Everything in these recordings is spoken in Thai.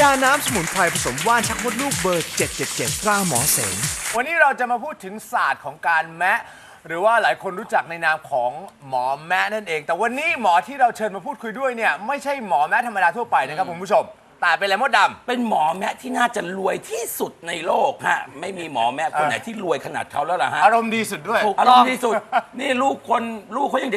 ยาน้ำสมุนไพรผสมว่านชักมดลูกเบอร์ 777ตราหมอเสง วันนี้เราจะมาพูดถึงศาสตร์ของการแมะ หรือว่าหลายคนรู้จักในนามของหมอแมะนั่นเอง แต่วันนี้หมอที่เราเชิญมาพูดคุยด้วยเนี่ยไม่ใช่หมอแมะธรรมดาทั่วไปนะครับคุณผู้ชม แต่เป็นอะไรมดดำ เป็นหมอแม่ที่น่าจะรวยที่สุดในโลกฮะ ไม่มีหมอแม่คนไหนที่รวยขนาดเขาแล้วล่ะฮะ อารมณ์ดีสุดด้วยอารมณ์ที่สุด นี่ลูกคนลูกเขายังเ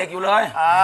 ด็กๆอยู่เลยอ่า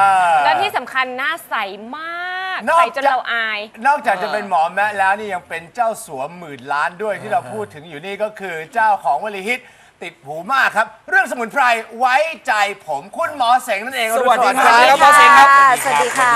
แล้วที่สำคัญหน้าใสมากนอกใสจนจากเราอาย นอกจากจะเป็นหมอแมะแล้วนี่ยังเป็นเจ้าสัวหมื่นล้านด้วยที่เราพูดถึงอยู่นี่ก็คือเจ้าของวลีฮิตติดหูมากครับ เรื่องสมุนไพรไว้ใจผมคุณหมอเสงนั่นเองสวัสดีครับ สวัสหมอเสงครับสวัสดีค่ะ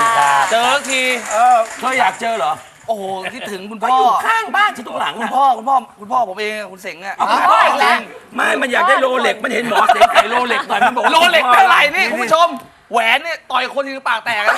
เจอที เออ เธออยากเจอเหรอ โอ้โหคิดถึงคุณก็พ่ออยู่ข้างบ้านฉันตรงหลังคุณอะพ่อคุณพ่อคุณพ่อผมเองอะคุณเสงอะคุณพ่ออีกแล้ว ไม่มันอยากได้โรเล็กมันเห็นหมอเสงใส่โรเล็กหน่อยมันบอกว่าโรเล็กเป็นไรนี่คุณผู้ชม แหวนเนี่ยต่อยคนยังปากแตกอะ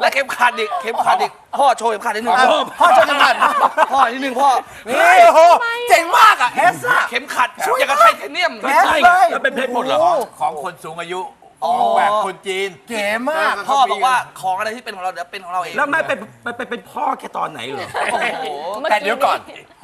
และเข็มขัดอีกเข็มขัดอีกพ่อโชว์เข็มขัดนิดนึงพ่อพ่อจะทำงานพ่อนิดนึงพ่อนี่โอ้โหเจ๋งมากอะเอสอะ เข็มขัดอย่างกับไทเทเนียม ไม่ใช่ไงแล้วเป็นเพชรหมดเหรอ ของคนสูงอายุ อ๋อแบบคนจีน เก๋มาก พ่อบอกว่าของอะไรที่เป็นของเราเดี๋ยวเป็นของเราเอง แล้วไม่เป็นไปไปเป็นพ่อแค่ตอนไหนเหรอโอ้โหแต่เดี๋ยวก่อน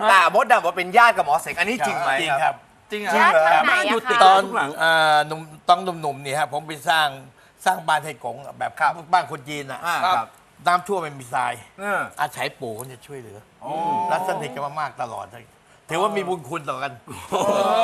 แต่มดดำว่าเป็นญาติกับหมอเสงอันนี้จริงไหมจริงครับจริงอะญาติทางไหนบ้านอยู่อะติดคะตอนทุกหลังเอ่อหนุ่มต้องหนุ่มๆเนี่ยฮะผมไปสร้างสร้างบ้านให้กงอะแบบบ้านคนจีนอะอ่าครับน้ำท่วมไม่มีทรายเอออาศัยปู่เขาจะช่วยเหลืออและสนิทกันมากๆตลอดเลย ถือว่ามีบุญคุณต่อกัน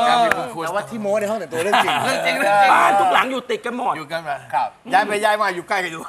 การมีบุญคุณแต่ว่าที่โม้ในห้องแต่งตัวเรื่องจริงเรื่องจริงเรื่องจริงบ้านทุกหลังอยู่ติดกันหมดอยู่กันแบบครับย้ายไปย้ายมาอยู่ใกล้กันอยู่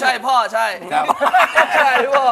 ใช่พ่อใช่ครับใช่พ่อ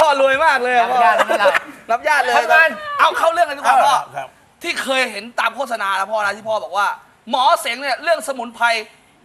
พ่อรวยมากเลยอะพ่อรับญาติรับญาติรับญาติเลยทำงานเอาเข้าเรื่องกันดีกว่าพ่อครับที่เคยเห็นตามโฆษณาแล้วพ่อนะที่พ่อบอกว่า หมอเสงเนี่ยเรื่องสมุนไพร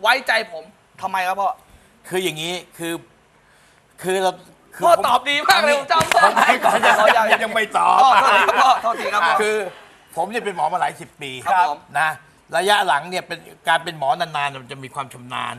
ไว้ใจผมทำไมครับพ่อคืออย่างนี้คือคือเราคื พ่อผมตอบดีมากเลยผมจำพ่อผมให้ก่อนจะขออนุญาตยังไม่ตอบพ่อโทษทีครับพ่อโทษทีครับพ่อ คือ ผมเนี่ยเป็นหมอมาหลายสิบปีครับผมนะระยะหลังเนี่ยเป็นการเป็นหมอนานๆมันจะมีความชำนาญ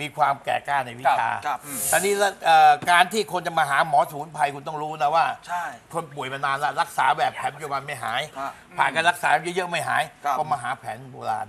มีความแก่กล้าในวิชาครับตอนนี้ละเอ่อการที่คนจะมาหาหมอสมุนไพรคุณต้องรู้นะว่าใช่คนป่วยมานานแล้วรักษาแบบแผนปัจจุบันไม่หาย ครับผ่านการรักษาเยอะๆไม่หายครับ ก็มาหาแผนโบราณ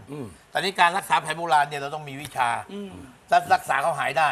ตอนนี้การรักษาแผนโบราณเนี่ยเราต้องมีวิชาถ้ารักษาเขาหายได้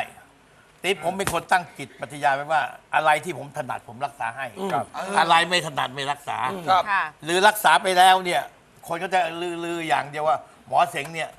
ทีผมเป็นคนตั้งจิตปฏิญาณไว้ว่า อะไรที่ผมถนัดผมรักษาให้อะไรไม่ถนัดไม่รักษา ครับ ค่ะ หรือรักษาไปแล้วเนี่ย คนก็จะลือๆอย่างเดียวว่า หมอเสงเนี่ย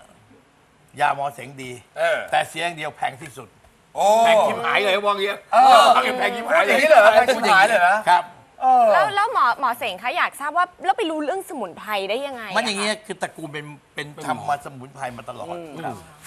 ยาหมอเสงดี เออ แต่เสียอย่างเดียวแพงที่สุดโอ้แพงทิมหายเลยว่าอย่างเงี้ยเออแพงทิมพูหาดยอย่างนี้เลยเหรอแพงทิมหายเลยเหรอ ครับเออแล้วแล้วหมอหมอเสงคะอยากทราบว่าแล้วไปรู้เรื่องสมุนไพรได้ยังไงมันอย่างเงี้เงี้ยคือตระกูลเป็นเป็นทำมาสมุนไพรมาตลอด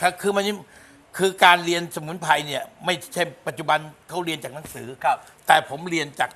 ครับคือมันยัง คือการเรียนสมุนไพรเนี่ยไม่ใช่ปัจจุบันเขาเรียนจากหนังสือครับ แต่ผมเรียนจาก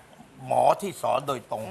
หมอที่สอนโดยตรง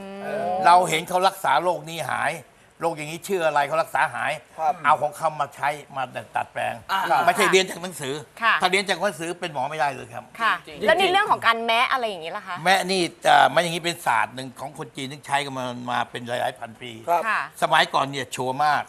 เราเห็นเขารักษาโรคนี้หายโรคอย่างนี้ชื่ออะไรเขารักษาหาย ครับเอาของเขามาใช้มาตัดแปลง อ่า ไม่ใช่เรียนจากหนังสือ ค่ะ ถ้าเรียนจากหนังสือเป็นหมอไม่ได้เลยครับ ค่ะแล้วในเรื่องของการแม้อะไรอย่างนี้ล่ะคะ แม่นี่จะมันอย่างนี้เป็นศาสตร์หนึ่งของคนจีนที่ใช้กันมามาเป็นหลายๆพันปี ครับ ค่ะ สมัยก่อนเนี่ยชัวร์มาก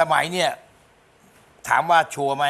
สมัยเนี่ยถามว่าชัวร์ไหม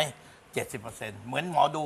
เจ็ดสิบเปอร์เซ็นต์เหมือนหมอดู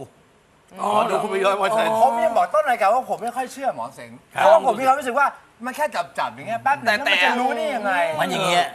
หมอดูคุณไปร้อยเปอร์เซ็นต์ ผมยังบอกต้นรายการว่าผมไม่ค่อยเชื่อหมอเสงครับ เพราะว่าผมมีความรู้สึกว่ามันแค่จับจับๆอย่างเงี้ยแป๊บนึงแล้วมันแต่จะรู้ได้ยังไง มันอย่างเงี้ย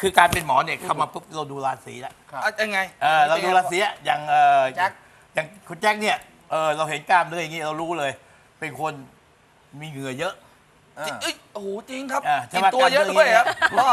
คือการเป็นหมอเนี่ยเข้ามาปุ๊บเราดูราศีแล้ว อะยังไง เออเราดูราศีอะอย่างเออแจ็ค อย่างคุณแจ็คเนี่ยเออเราเห็นกล้ามเนื้ออย่างงี้เรารู้เลย เป็นคนมีเหงื่อเยอะ จริงเอ้ยโอ้โหจริงครับอ่าใช่กินไหมตัวเยอะด้วยครับพ่อ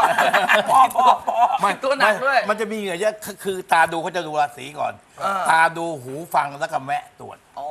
พ่อพ่อพ่อไม่ตัวหนักด้วย มันจะมีเหงื่อเยอะคือคือตาดูเขาจะดูราศีก่อน อ่า ตาดูหูฟังแล้วก็แมะตรวจอ๋อ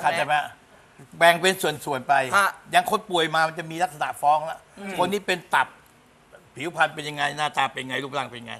เข้าใจไหมแบ่งเป็นส่วนๆไป ฮะ อย่างคนป่วยมามันจะมีลักษณะฟ้องแล้วคนนี้เป็นตับ ผิวพรรณเป็นยังไง หน้าตาเป็นไงรูปร่างเป็นไง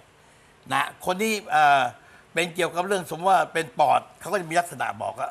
นะคนที่เอ่อเป็นเกี่ยวกับเรื่องสมมติว่าเป็นปอดเขาก็จะมีลักษณะบอกอะ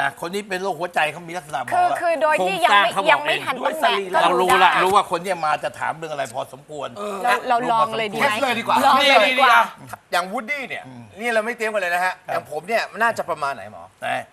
นะคนนี้เป็นโรคหัวใจเขามีลักษณะบคืออกแล้วคือโดยที่โครยังสร้าไม่เขาบยัอกงไม่เองทันต้องแม้ก็ เรารู้ได้ละรู้ว่าคนเนี้มาจะถามเรื่องอะไรพอสมควร เราเราลองเลยดีเทไหมสเลยดีกว่า ลองนี่เลยนี่ดีกว่าอะอย่างวูดดี้เนี่ย นี่เราไม่เตรียมกันเลยนะฮะ อย่างผมเนี่ยมันน่าจะประมาณไหนหมอนะ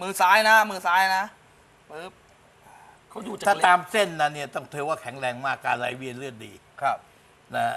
มือซ้ายนะ มือซ้ายนะปึ๊บเขาดูจากถ้าเล็บตามเส้นนะเนี่ยต้องถือว่าแข็งแรงมากการไหลเวียนเลือดดีครับ นะ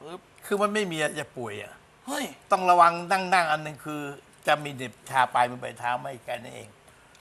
ปึ๊บคือมันไม่มีอะไรจะป่วยอะ เฮ้ยต้องระวังนั่งนั่งๆอันหนึ่งคือ จะมีเหน็บชาปลายมือปลายเท้าไม่แค่นั้นเอง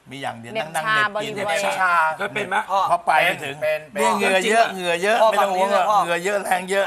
มีอย่างเดียวเหน็นั่บงนั่งชาเหน็บกินบริเหน็บเวณชาชาเคยเป็นไหมพ่อเพราะไปไม่ถึงเป็นเป็นเนี่ยเหงื่อเยอะเหงื่อเยอะพ่อไม่ต้องห่วงฟังนี้นะพ่อ เหงื่อเยอะแรงเยอะ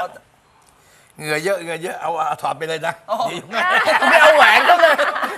เหงื่อเยอะเหงื่อเยอะเอาเอาถอดไปเลยนะดีมากไม่เอาแหวนก็เลย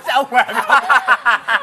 จะเอาแหวนมา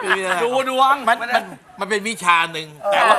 ไม่มีอะไรดูดวง มันมันมันเป็นวิชาหนึ่งแต่ว่า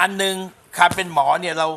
อันหนึ่งการเป็นหมอเนี่ยเรา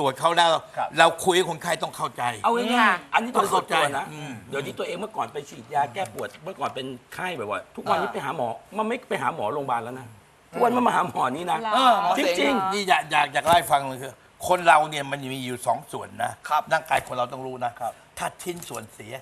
ตรวจเขาแล้ว ครับ เราคุยกับคนไข้ต้องเข้าใจ เอาง่ายๆอันนี้ตัวส่วนตัวนะ อืม เดี๋ยวนี้ตัวเองเมื่อก่อนไปฉีดยาแก้ปวด เมื่อก่อนเป็นไข้บ่อยๆ ทุกวันนี้ไปหาหมอ มันไม่ไปหาหมอโรงพยาบาลแล้วนะ ทุกวันมันมาหาหมอนี่นะ เออหมอจเสง ริง นี่อยากอยากอยากเล่าให้ฟังเลยคือคนเราเนี่ยมันมีอยู่สองส่วนนะครับร่างกายคนเราต้องรู้นะครับ ถ้าชิ้นส่วนเสีย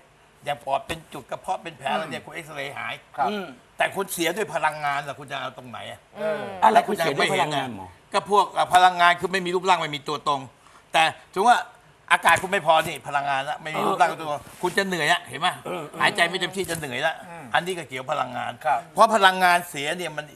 อย่างปอดเป็นจุดกระเพาะเป็นแผลอะไรเนี่ยคุณเอ็กซเรย์หาย ครับอืมแต่คุณเสียด้วยพลังงานล่ะคุณจะเอาตรงไหนอะๆอะไรคุณเสียด้วยพลังงานหมอ ก็พวกอะพลังงานคือไม่มีรูปร่างไม่มีตัวตรง แต่ถือว่าอากาศคุณไม่พอนี่พลังงานละไม่มีรูปร่างตัวตรงคุณจะเหนื่อยอะเห็นไหมหายใจไม่เต็มที่จะเหนื่อยละอันนี้ก็เกี่ยวพลังงานครับ เพราะพลังงานเสียเนี่ยมัน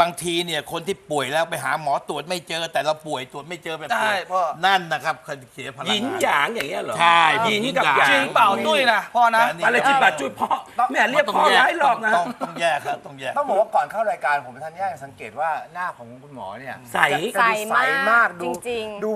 บางทีเนี่ยคนที่ป่วยแล้วไปหาหมอตรวจไม่เจอ แต่เราป่วยตรวจไม่เจอแบบป่วยใช่พ่อ นั่นนะครับคนเสียพลังหยินงานหยางอย่างเงี้ยเหรอใช่หยินกับหยินหยางหยาจริงงเปล่าตุ้ยนะพ่อนะแต่อันนี้อะไรจิบาจุ้ยพ่อแม่เรียกพ่อร้ายหรอกนะ ต้องต้องแยกครับต้องแยก ต้องบอกว่าก่อนเข้ารายการผมทันย่าสังเกตว่าหน้าของคุณหมอเนี่ยใส จะจะดูใสมากดูจริงๆ ดู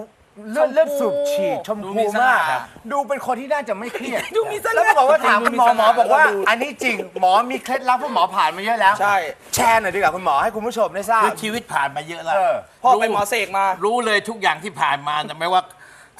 เลือดเลือดสูบฉีดชมดูพูมีสมากง่าครับดูเป็นคนที่น่าจะไม่เครียดดูมีสง่าแล้วปรากฏว่าถามคุณหมอดูมีสหมง่าอบอกว่าแล้วดูอันนี้จริงหมอมีเคล็ดลับเพราะหมอผ่านมาเยอะแล้ว ใช่ แชร์หน่อยดีกว่าคุณหมอให้คุณผู้ชมได้ทราบคือชีวิตผ่านมาเยอะแล้วเออพ่อเป็นหมอเสกมา รู้เลยทุกอย่างที่ผ่านมานะไม่ว่า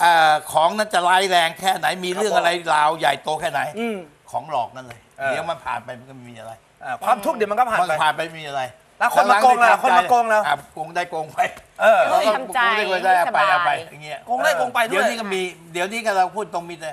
เอ่อของนั้นจะร้ายแรงแค่ไหนมีเรื่องอะไรราวใหญ่โตแค่ไหนอืมของหลอกนั่นเลยเออเดี๋ยวมันผ่านไปมันก็ไม่มีอะไรอ่าความทุกข์เดี๋ยวมันก็ผ่านมันไปผ่านไปไม่มีอะไร แล้วคนมาโกงล่ะคนมาโกงเราอะโกงได้โกงไปเออเออทำใจโกงได้โกงได้เอาไปให้สบายเอาไปอย่างเงี้ยโกงได้โกงไปด้เดี๋วยวยนี้ก็มีเดี๋ยวนี้ก็เราพูดตรงมีแต่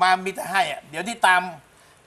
มามีแต่ให้อะเดี๋ยวนี้ตาม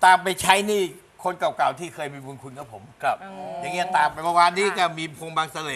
ตามไปใช้หนี่คนเก่าๆที่เคยมีบุญคุณกับผมครับ อย่างเงี้ยตามไปเมื่อวานนี้ก็มีพงบางสะเล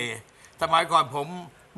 สมัยก่อนผม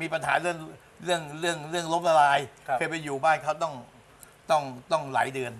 มีปัญหาเรื่องเรื่องเรื่องเรื่องล้มละลายครับเคยไปอยู่บ้านเขาต้องต้องต้องหลายเดือน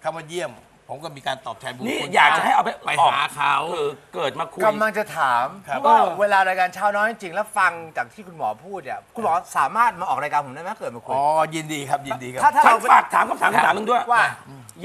เขามาเยี่ยม ผมก็มีการตอบแทนบุญนี่คุณอยากจะให้เอาไปไปออก หาเขา เออเกิดมาคุย กำลังจะถามครับ ว่าเวลารายการเช้าน้อยจริงๆแล้วฟังจากที่คุณหมอพูดเนี่ยคุณหมอสามารถมาออกรายการผมได้ไหมเกิดมาคุย อ๋อยินดีครับยินดีครับถ้าถ้าฉัเรานฝากถามคำถามคำถามหนึงด้วยว่า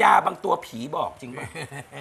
ยาบางตัวผีบอกจริงป่ะ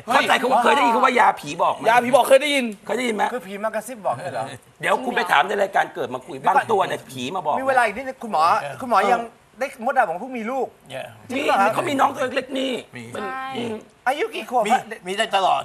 เข้าใจคำว่าเคยได้ยินคำว่ายาผีบอกไหมยาผีบอกเคยได้ยิน เคยได้ยินไหมคือผีมากระซิบบอกเนี่ยเหรอ เดี๋ยวคุณไปถามในรายการเกิดมาคุยบางตัวเนี่ยผีมาบอก มีเวลาอีกนิดนึงคุณหมอ คุณหมอยัง ได้มดดำของเพิ่งมีลูก เนี่ยจริมีงเหรอครับ เขามีน้องตัวเล็กๆนี่มีเป็นใช่อืมอายุกี่ขวบมีฮะมีได้ตลอด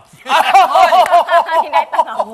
ได้ตลอด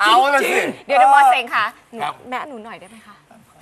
เอาละสิ เดี๋ยวเดี๋ยวหมอเสงค่ะหนูครับ แม่หนูหน่อยได้ไหมคะ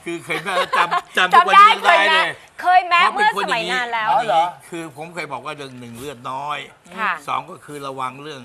คือเคยแม่จำจำทุกวันจำได้นี้ยังเคยได้เลแม่ยเคยแม่เมื่อสมัยนานแล้ว อ๋อเหรอ คือผมเคยบอกว่าเรื่องหนึ่งเลือดน้อยค่ะ สองก็คือระวังเรื่อง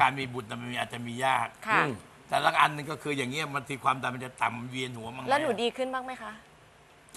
การมีบุตรนะมันอาจจะมียาก ค่ะ แต่ละอันหนึงก็คืออย่างเงี้ยมันทีความดันมันจะต่ำเวียนหัวมั้งแล้วหนูดีขึ้นบ้างไหมคะ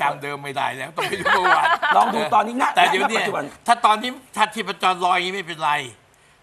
จำเดิมไม่ได้แล้วต้องไปดูประวัติลองดูตอนนี้นะแต่เดี๋ยวณเนี้ปัจจุบัน ถ้าตอนนี้ถ้าที่ประจรลอยอย่างนี้ไม่เป็นไร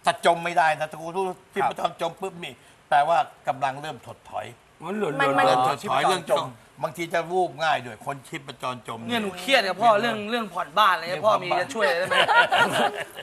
ถ้าจมไม่ได้นะถ้าคุณที่ประจรจมปุ๊บนี่แปลว่ากำลังเริ่มถดถอยมันเหลือมันมันเหลืเริ่อมเหถลือดถอยเรื่องจม บางทีจะวูบง่ายด้วยคนชิปประจรจม เนี่ยหนูเครียดกับพ่อเรื่องเรื่องผ่อนบ้านอะไรเงี้ยพ่อมีจะช่วยอะไรได้ไหม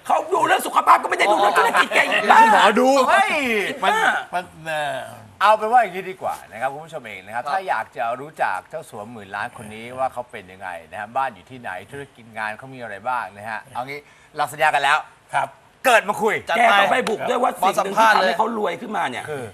เขาดูเรื่องสุขภาพก็ไม่ได้ดูเรื่องธุรกิจแกอีกบ้าหมอดู เฮ้ย มันมันเอ่อ เอาเป็นว่าอย่างนี้ดีกว่านะครับคุณผู้ชมเองนะครับ ถ้าอยากจะรู้จักเจ้าสัวหมื่นล้านคนนี้ว่าเขาเป็นยังไงนะฮะบ้านอยู่ที่ไหนธุรกิจงานเขามีอะไรบ้างนะฮะเอางี้เราสัญญากันแล้ว ครับ เกิดมาคุย จัดแกต้องไปบุกด้วยว่าขอสิ่งหนึ่งสัมภาที่ษณ์ทำเลยให้เขารวยขึ้นมาเนี่ย คือ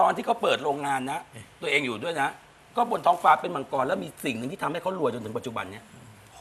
ตอนที่เขาเปิดโรงงานนะ ตัวเองอยู่ด้วยนะ ก็บนท้องฟ้าเป็นมังกรแล้วมีสิ่งหนึ่งที่ทำให้เขารวยจนถึงปัจจุบันเนี่ย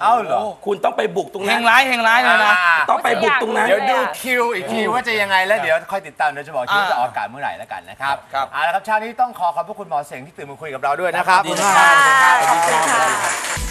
เอ้าเหรอ คุณต้องไปบุกตรงเฮนั้นงร้ายเฮงร้ายเลยนะ อ่า ต้องไปบุกตรงนั้น เดี๋ยวดูคิวอีกทีว่าจะยังไงแล้วเดี๋ยวค่อยติดตามเดี๋ยวจะบอกคิวอ่าจะออกอากาศเมื่อไหร่แล้วกันนะครับครับเอาละครับเช้านี้ต้องขอขอบพระคุณหมอเสงที่ตื่นมาคุยกับเราด้วยนะครับขอบคุณมาก ขอบคุณครับ